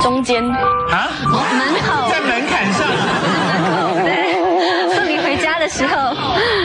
中间啊？门口在门槛上，对，送你回家的时候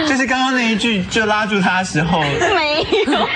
就是刚刚那一句就拉住他的时候，没有，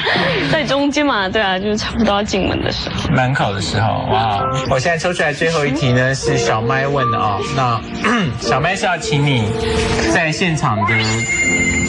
在中间嘛，对啊，就是差不多要进门的时候。门口的时候，哇！我现在抽出来最后一题呢，是小麦问的哦。那 小麦是要请你在现场的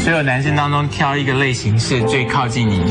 所有男生当中挑一个类型是最靠近你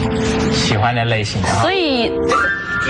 喜欢的类型的哈。所以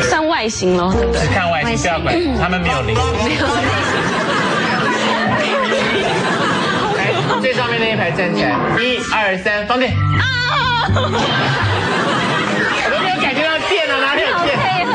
算外形咯，对不对？只看外形，不要管他们没有零。没有来，最上面那一排站起来，一二三，放电。啊，我都没有感觉到电了，哪里有好电？配合。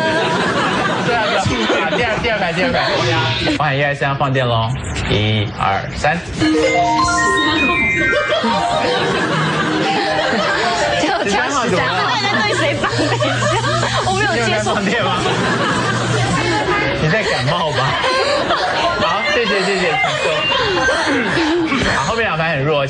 对啊，对啊，第二第二排第二排，我喊一二三放电喽，一二三。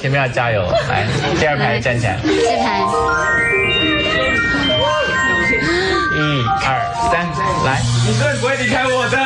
前面要加油。来，第二排站起来，这排一二三，来。你说你不会离开我的。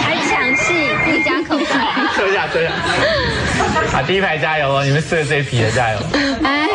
还抢戏，自己加口才。坐下坐下。好，第一排加油哦，你们四个最皮的加油。哎，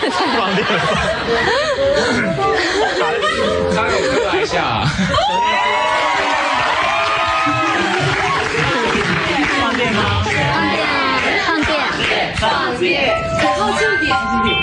放电。法？他有歌来一下，放电。吗？放电，放电。靠近一点，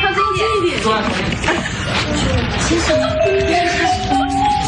靠近一点。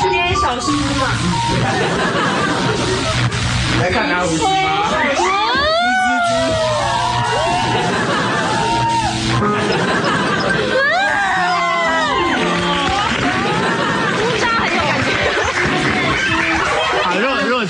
今天小心嘛。来看他胡子吗？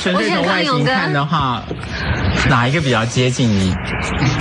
纯粹从外形看的话，哪一个比较接近你？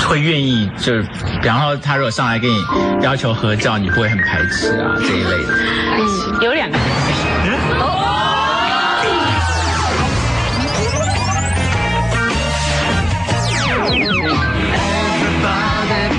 会愿意就是，比方说他如果上来跟你要求合照，你不会很排斥啊这一类的。嗯，有两个。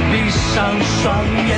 闭上双眼，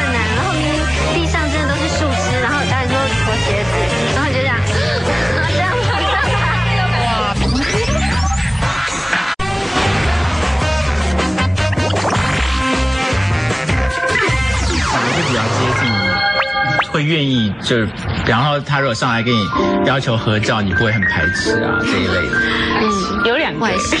会愿意就是，比方说他如果上来跟你要求合照，你不会很排斥啊这一类的。嗯，有两个。外形。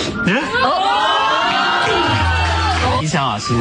李强老师，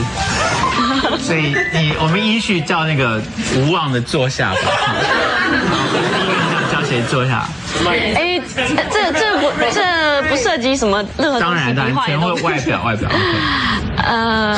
所以你我们依序叫那个无望的坐下吧。叫谁坐下？哎，这这不这不涉及什么任何当然，当然，全会外表外表。呃，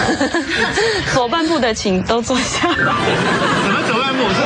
左半部的请都坐下。什么左半部？我说，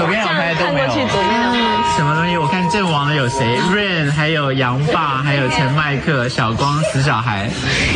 左边两排都没有看过去，左边两排。什么东西？我看阵亡的有谁？Rain，还有杨爸，还有陈麦克、小光、死小孩，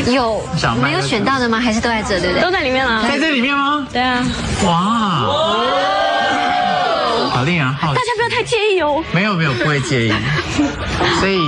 有小没有选到的吗？还是都在这，对不对？都在里面了。在这里面吗？对啊。哇，好令人好奇大。家不要太介意哦。没有没有，不会介意。所以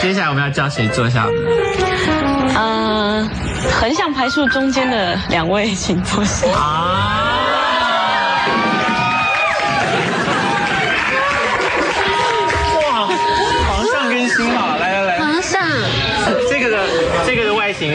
接下来我们要叫谁坐下？呃，横向排除中间的两位，请坐下。啊！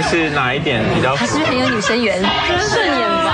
是哪一点比较他是不是很有女生缘？顺眼吧？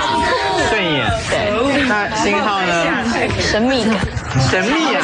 顺眼？对。那星号呢？神秘感。神秘啊！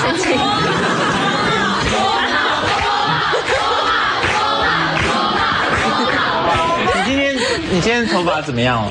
你今天你今天头发怎么样了？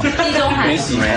没洗没有？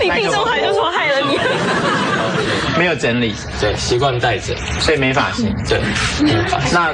你地中海就说害了你。没有整理，对，习惯戴着。所以没发型。对，那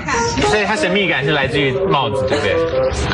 所以它神秘感是来自于帽子，对不对？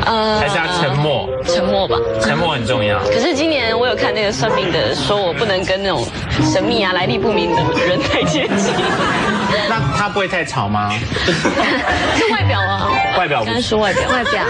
呃还是要沉默？沉默吧。沉默很重要。可是今年我有看那个算命的，说我不能跟那种神秘啊、来历不明的人太接近。那他他不会太吵吗？是外表啊，外表不刚才说外表，外表，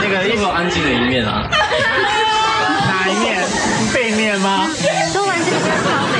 那个有没有安静的一面啊？哪一面？背面吗？说完这个超美。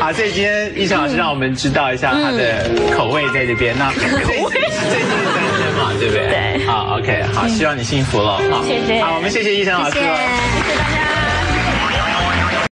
好，所以今天医生老师让我们知道一下他的口味在这边。那口味最近是单身嘛，对不对？对好，OK，好，希望你幸福了。好，谢谢好，我们谢谢医生老师。谢谢大家。